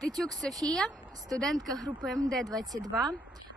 Тетюк Софія, студентка групи МД-22,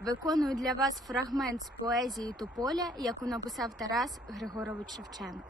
виконую для вас фрагмент з поезії Тополя, яку написав Тарас Григорович Шевченко.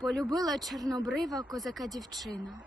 Полюбила чорнобрива козака дівчина,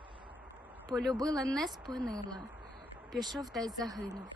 полюбила, не спинила, пішов та й загинув.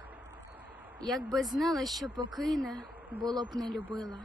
Якби знала, що покине, було б не любила,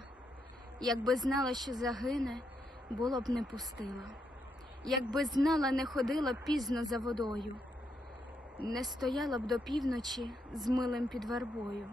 якби знала, що загине, було б не пустила. Якби знала, не ходила пізно за водою, не стояла б до півночі з милим під вербою.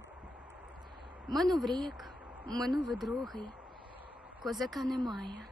Минув рік, минув і другий, козака немає.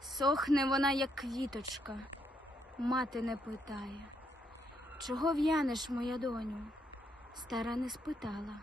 Сохне вона, як квіточка, мати не питає. Чого в'янеш, моя доню? Стара не спитала.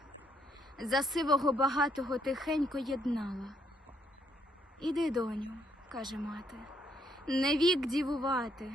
За сивого багатого тихенько єднала. Іди, доню, каже мати. Не вік дівувати,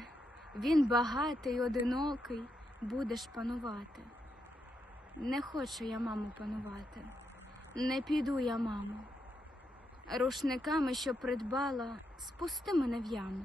він багатий, одинокий, будеш панувати. Не хочу я, мамо, панувати, не піду я, мамо. Рушниками, що придбала, спусти мене в яму.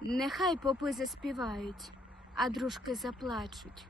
Нехай попи заспівають, а дружки заплачуть.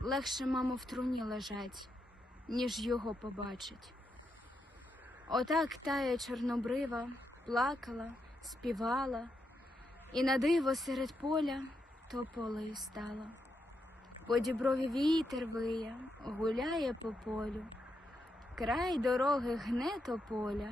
Легше, мамо, в труні лежать, ніж його побачить. Отак тая чорнобрива плакала, співала, і на диво серед поля тополею стало. По діброві вітер виє, гуляє по полю, край дороги гне тополя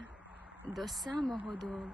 до самого долу.